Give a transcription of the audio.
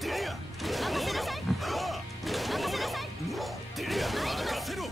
デせりまろ。